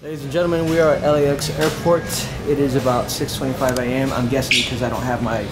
Ladies and gentlemen, we are at LAX airport. It is about 6.25 a.m. I'm guessing because I don't have my,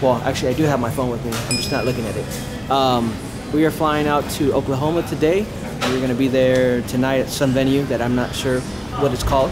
well, actually I do have my phone with me. I'm just not looking at it. Um, we are flying out to Oklahoma today. We're gonna be there tonight at some venue that I'm not sure what it's called.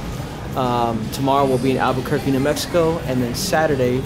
Um, tomorrow we'll be in Albuquerque, New Mexico, and then Saturday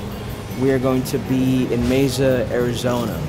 we are going to be in Mesa, Arizona.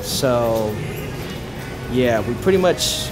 So, yeah, we pretty much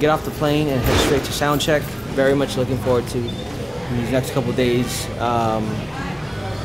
get off the plane and head straight to sound check. Very much looking forward to these next couple days. Um,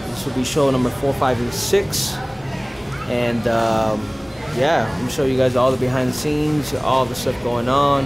this will be show number four, five, and six. And um, yeah, I'm gonna show you guys all the behind the scenes, all the stuff going on,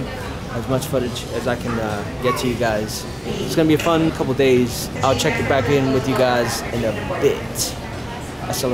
as much footage as I can uh, get to you guys. It's gonna be a fun couple days. I'll check it back in with you guys in a bit. Hasta.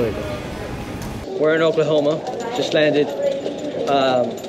We're in Oklahoma, just landed. Um,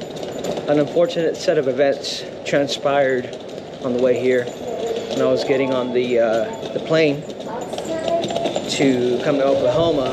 an unfortunate set of events transpired on the way here when I was getting on the uh, the plane to come to Oklahoma.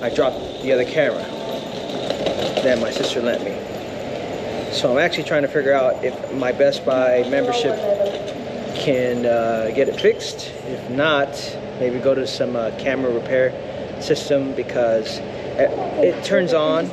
I dropped the other camera that my sister lent me. So I'm actually trying to figure out if my Best Buy membership can uh, get it fixed. If not, maybe go to some uh, camera repair system because it, it turns on,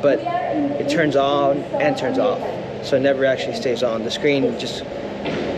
but it turns on and turns off. So it never actually stays on. The screen just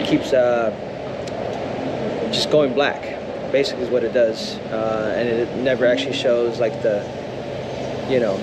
keeps uh, just going black, basically is what it does. Uh, and it never actually shows like the, you know,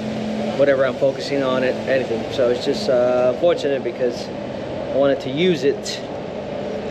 whatever I'm focusing on it, anything. So it's just uh, unfortunate because I wanted to use it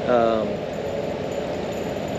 um,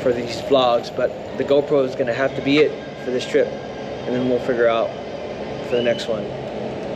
for these vlogs, but the GoPro is gonna have to be it for this trip. And then we'll figure out for the next one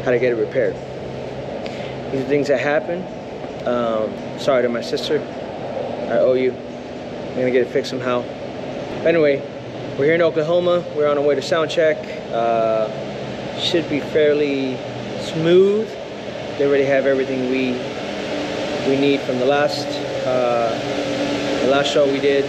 how to get it repaired. These are things that happen. Um, sorry to my sister. I owe you. I'm gonna get it fixed somehow. Anyway, we're here in Oklahoma. We're on our way to sound check. Uh, should be fairly smooth. They already have everything we we need from the last uh, the last show we did,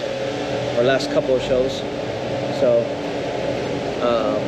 or last couple of shows. So, um,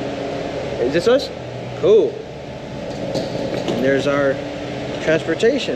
is this us? Cool. There's our transportation.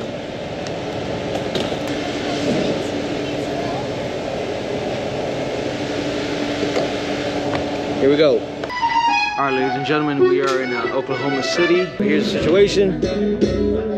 Here we go. All right, ladies and gentlemen, we are in uh, Oklahoma City. Here's the situation.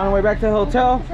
On the way back to the hotel,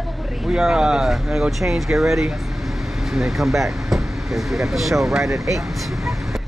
we are uh, gonna go change, get ready, and then come back because we got the show right at eight.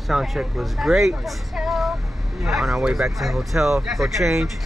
Sound check was great. On our way back to the hotel, go change,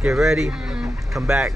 get ready, come back,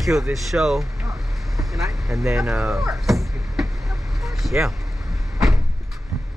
kill this show, and then uh, yeah.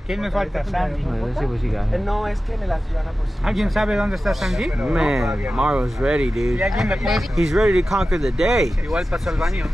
¿Quién me falta? Sandy. Let's see what you got. here. No, es que en la ciudad pues ¿Alguien sabe dónde está Sandy? Man, Mario's ready, ¿Y dude. me? He's ready to conquer the day. Igual pasó al baño.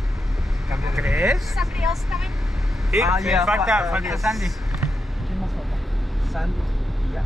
¿Crees? Sí, Ah, sí, ya, falta, falta, falta yes. Sandy. Sandy ya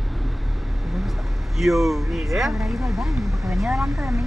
¿Dónde está? Yo. Ni idea. Habrá ido al baño porque venía delante de mí.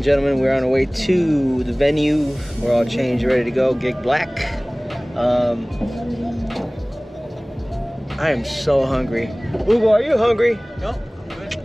And gentlemen, we're on our way to the venue. We're all changed, ready to go. Gig Black. Um, I am so hungry. Ugo, are you hungry? No.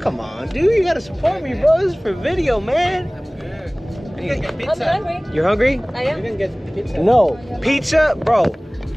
Come on, dude. You gotta support me, bro. This is for video, man. You can get I'm pizza. hungry. You're hungry? I am. You am. can get pizza. No. Pizza? Bro,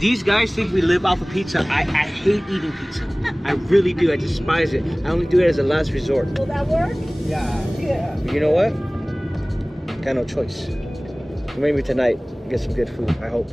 these guys think we live off of pizza. I, I hate eating pizza. I really do. I despise it. I only do it as a last resort. Will that work? Yeah. Yeah. You know what? Got no choice. Maybe tonight, get some good food, I hope.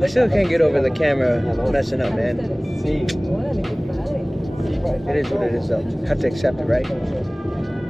I still can't get over the camera messing up, man. Sí. Órale. It is what it is, though. Have to accept it, right?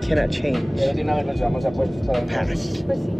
Cannot change. Pero de una vez nos llevamos a puestos para Past. Pues sí.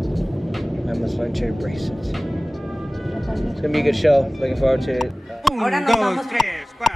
I must learn to embrace it. It's gonna be a good show. Looking forward to it. Ahora nos vamos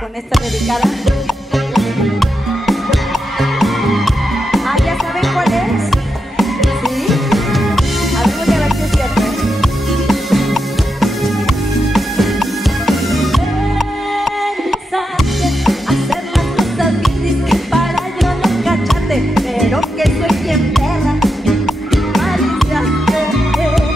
con esta dedicada.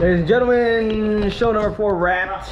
Ladies and gentlemen, show number four wrapped.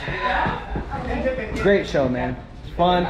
Great show, man. It's fun.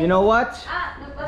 You know what?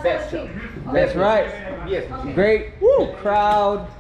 That's right. Yes. Great crowd,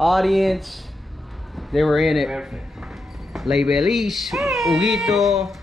audience. They were in it. Ley Belis, Huguito,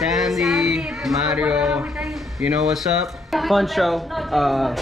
Sandy, Mario. You know what's up? Fun show. Uh,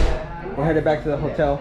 we're headed back to the hotel.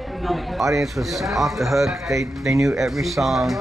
Audience was off the hook. They they knew every song.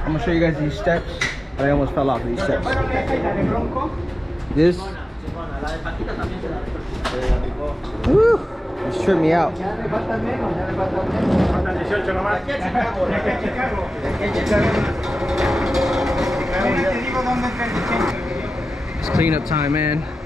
I'm gonna show you guys these steps. I almost fell off these steps. This. Woo! This tripped me out. It's cleanup time, man.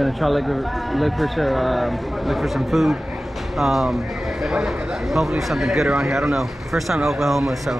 Gonna try to look look for some um, look for some food. Um, hopefully something good around here. I don't know. First time in Oklahoma, so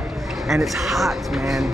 and it's hot, man.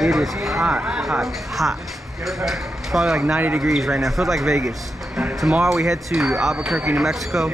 It is hot, hot, hot. It's probably like 90 degrees right now. Feels like Vegas. Tomorrow we head to Albuquerque, New Mexico,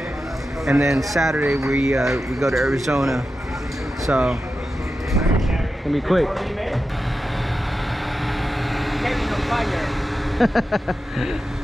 and then Saturday we uh, we go to Arizona. So it's gonna be quick.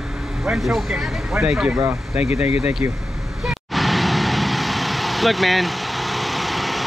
Buen choking. Buen Thank you, bro. Thank you, thank you, thank you. Look, man.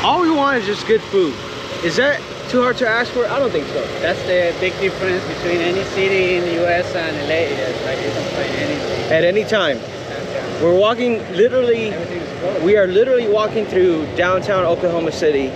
All we want is just good food. Is that too hard to ask for? I don't think so. That's the big difference between any city in the US and LA. Like you can find anything. At any time. We're walking literally, we are literally walking through downtown Oklahoma City.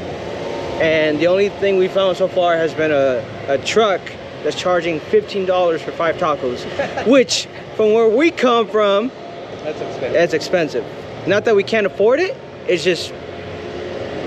And the only thing we found so far has been a, a truck that's charging $15 for five tacos, which from where we come from, That's expensive. that's expensive. Not that we can't afford it, it's just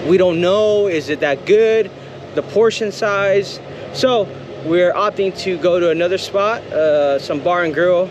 we don't know is it that good, the portion size. So we're opting to go to another spot, uh, some bar and grill,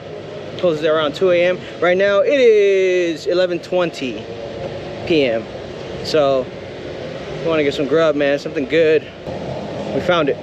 closes around 2 a.m. Right now it is 11:20 p.m. So we want to get some grub, man, something good. We found it.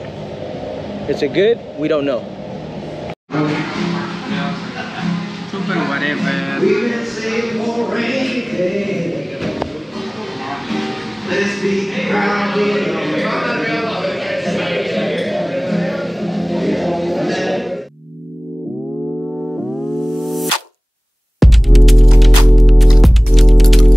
Is it good? We don't know.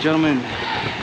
And gentlemen,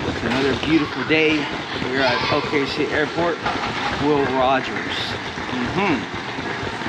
it's another beautiful day. We're at OKC Airport. Will Rogers. hmm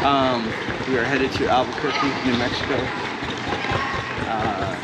Um, we are headed to Albuquerque, New Mexico. Uh,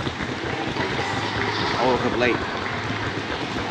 I woke up late.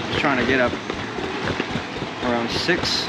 Was trying to get up around six.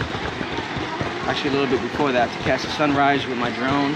Actually, a little bit before that to catch the sunrise with my drone.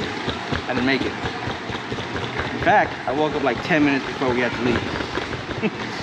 I didn't make it. In fact, I woke up like 10 minutes before we had to leave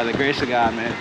by the grace of God, man.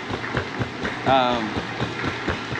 Um,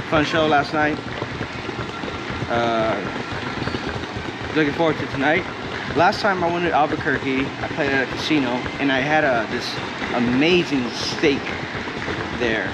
fun show last night. Uh, looking forward to tonight. Last time I went to Albuquerque, I played at a casino, and I had a, this amazing steak there.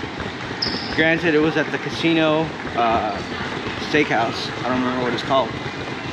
Granted, it was at the casino uh, steakhouse. I don't remember what it's called,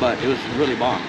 but it was really bomb.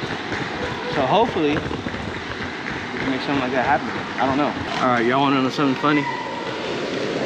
So hopefully, we can make something like that happen. I don't know. All right, y'all want to know something funny?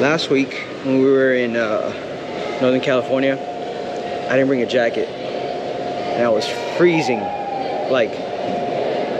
Last week, when we were in uh, Northern California, I didn't bring a jacket. And I was freezing. Like,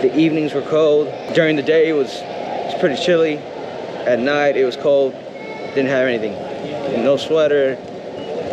the evenings were cold. During the day, it was, it was pretty chilly. At night, it was cold. Didn't have anything. No sweater,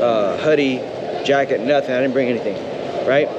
uh, hoodie, jacket, nothing. I didn't bring anything, right?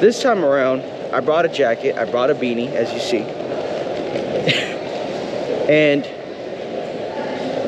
This time around, I brought a jacket. I brought a beanie, as you see. and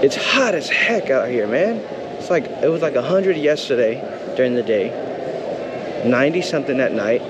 it's hot as heck out here, man. It's like, it was like 100 yesterday during the day, 90 something at night.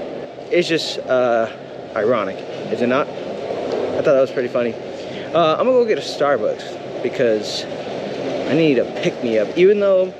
It's just uh, ironic, is it not? I thought that was pretty funny. Uh, I'm gonna go get a Starbucks because I need a pick me up, even though.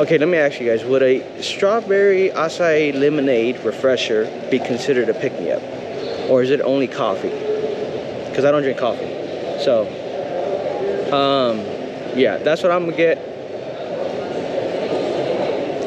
Okay, let me ask you guys: Would a strawberry acai lemonade refresher be considered a pick me up, or is it only coffee? Because I don't drink coffee, so um, yeah, that's what I'm gonna get.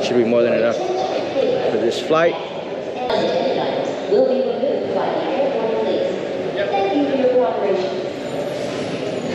Should be more than enough for this flight.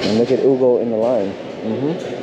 And look at Ugo in the line. Mm-hmm.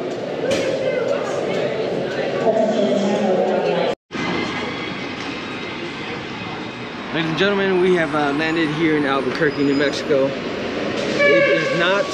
Ladies and gentlemen, we have uh, landed here in Albuquerque, New Mexico. It is not,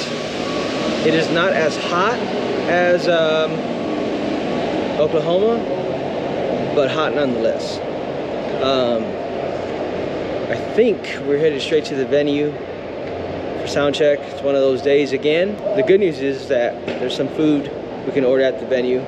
it is not as hot as um, Oklahoma, but hot nonetheless. Um, I think we're headed straight to the venue for sound check. It's one of those days again. The good news is that there's some food we can order at the venue.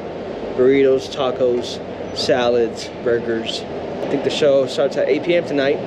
Burritos, tacos, salads, burgers. I think the show starts at 8 p.m. tonight.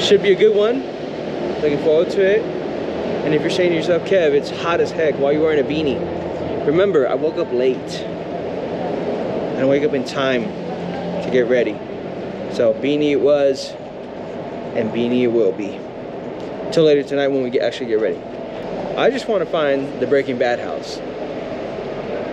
Should be a good one. Looking forward to it. And if you're saying to yourself, Kev, it's hot as heck, why are you wearing a beanie? Remember, I woke up late. And I wake up in time to get ready. So beanie it was, and beanie it will be till later tonight when we get, actually get ready. I just want to find the Breaking Bad house.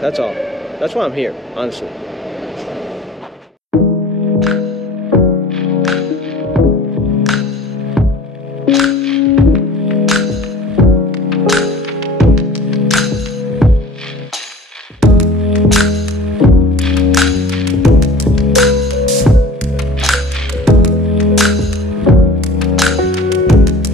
That's all. That's why I'm here, honestly.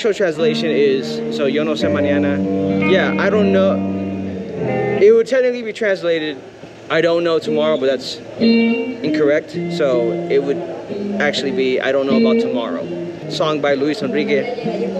Actual translation is so yo no sé mañana. Yeah, I don't know. It would technically be translated I don't know tomorrow, but that's incorrect. So it would actually be I don't know about tomorrow. Song by Luis Enrique,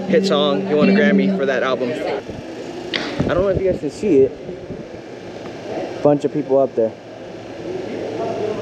hit song. He won a Grammy for that album. I don't know if you guys can see it. Bunch of people up there.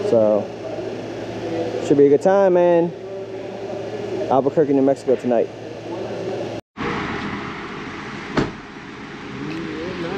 So should be a good time, man. Albuquerque, New Mexico tonight.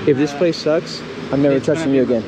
If this place sucks, I'm never trusting you again.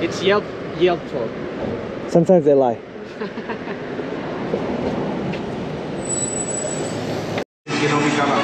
It's Yelp Yelp fault. Sometimes they lie. Quiero mi cama.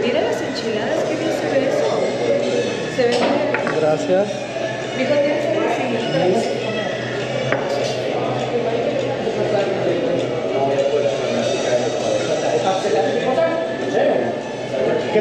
Mira las enchiladas, qué bien se ve eso. Se ve. Gracias. Mijo, tienes que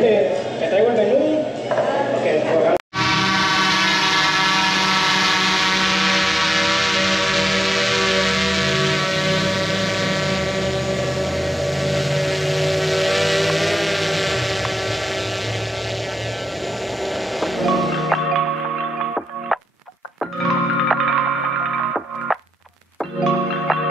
¿Qué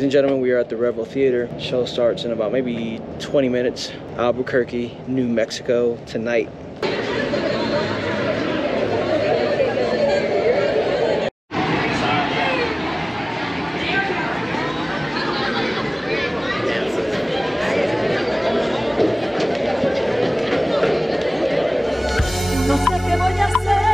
Ladies and gentlemen, we are at the Revel Theater. Show starts in about maybe 20 minutes. Albuquerque, New Mexico tonight.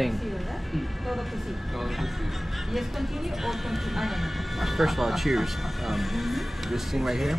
Here's the thing. First of all, cheers. Um, this thing right here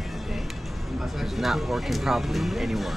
is not working properly anymore.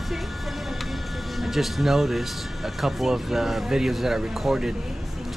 I just noticed a couple of the videos that I recorded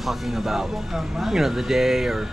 talking about, you know, the day or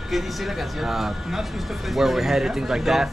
uh, where we're headed, things like that.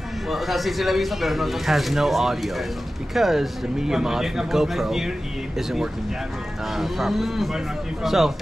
Has no audio because the media mod from the GoPro isn't working uh, properly. So,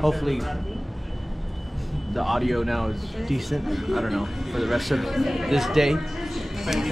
hopefully, the audio now is decent. I don't know for the rest of this day.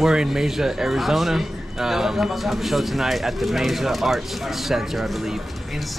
We're in Mesa, Arizona. Um, show tonight at the Mesa Arts Center, I believe.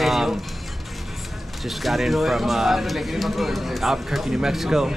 Um, just got in from uh, Albuquerque, New Mexico.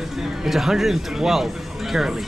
It's 112 currently.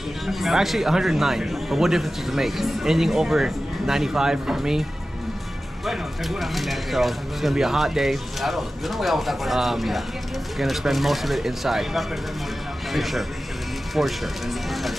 Actually, 109. But what difference does it make? Anything over 95 for me. So it's gonna be a hot day. Um, gonna spend most of it inside, for sure, for sure.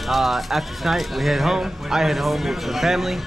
Uh, after tonight, we head home. I head home with some family,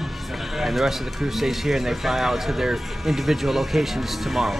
and the rest of the crew stays here, and they fly out to their individual locations tomorrow.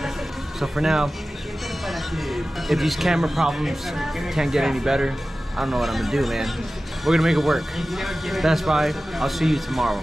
So for now, if these camera problems can't get any better, I don't know what I'm gonna do, man. We're gonna make it work. Best Buy. I'll see you tomorrow.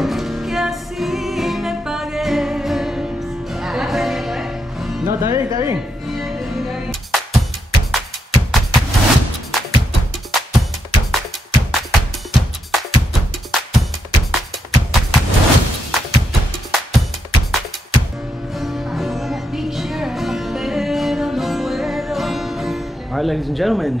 Gentlemen,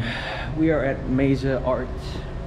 we are at Mesa Art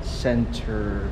Center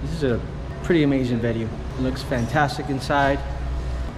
This is a pretty amazing venue. It looks fantastic inside.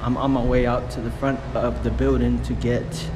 I'm on my way out to the front of the building to get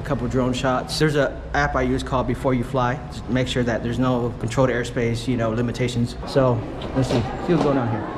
a couple drone shots. There's an app I use called Before You Fly. Just make sure that there's no controlled airspace, you know, limitations. So let's see, see what's going on here.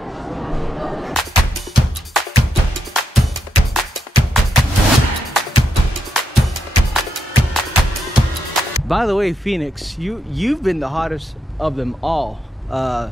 By the way, Phoenix, you you've been the hottest of them all. Uh,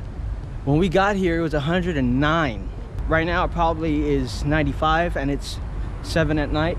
when we got here, it was 109. Right now, it probably is 95, and it's seven at night.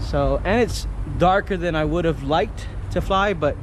So, and it's darker than I would have liked to fly, but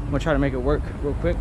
I'm gonna try to make it work real quick.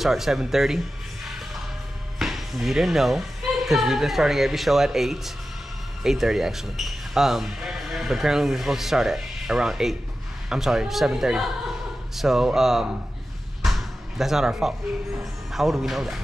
Start 7:30. We didn't know because we've been starting every show at 8, 8:30 actually. Um, but apparently, we were supposed to start at around 8. I'm sorry, 7:30. So um, that's not our fault. How do we know that?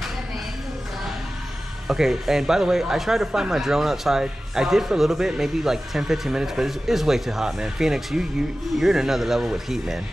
Okay, and by the way, I tried to fly my drone outside. I did for a little bit, maybe like 10, 15 minutes, but it's, it's way too hot, man. Phoenix, you you you're in another level with heat, man.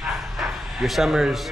Your summers,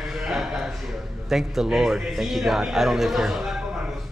thank the Lord, thank you God. I don't live here.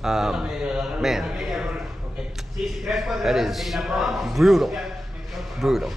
Um, man, that is brutal, brutal.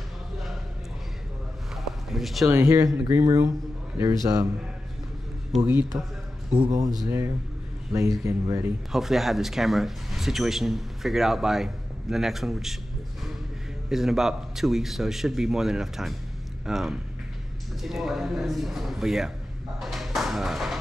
We're just chilling here in the green room. There's um, Huguito, Hugo's there. Lay's getting ready. Hopefully, I have this camera situation figured out by the next one, which is in about two weeks, so it should be more than enough time. Um, but yeah, uh,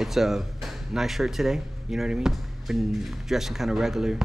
it's a nice shirt today. You know what I mean? Been dressing kind of regular,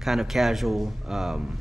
kind of casual. Um,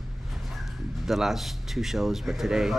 the last two shows, but today.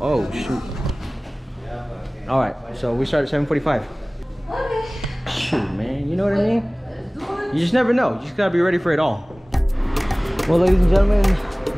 Oh shoot! All right, so we start at 7:45. Shoot, man, you know what I mean? You just never know. You just gotta be ready for it all. Well, ladies and gentlemen,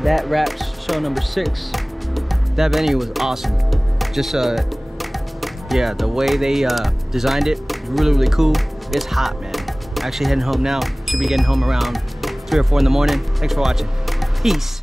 that wraps show number six. That venue was awesome. Just uh, yeah, the way they uh, designed it, really, really cool. It's hot, man. Actually heading home now. Should be getting home around three or four in the morning. Thanks for watching. Peace.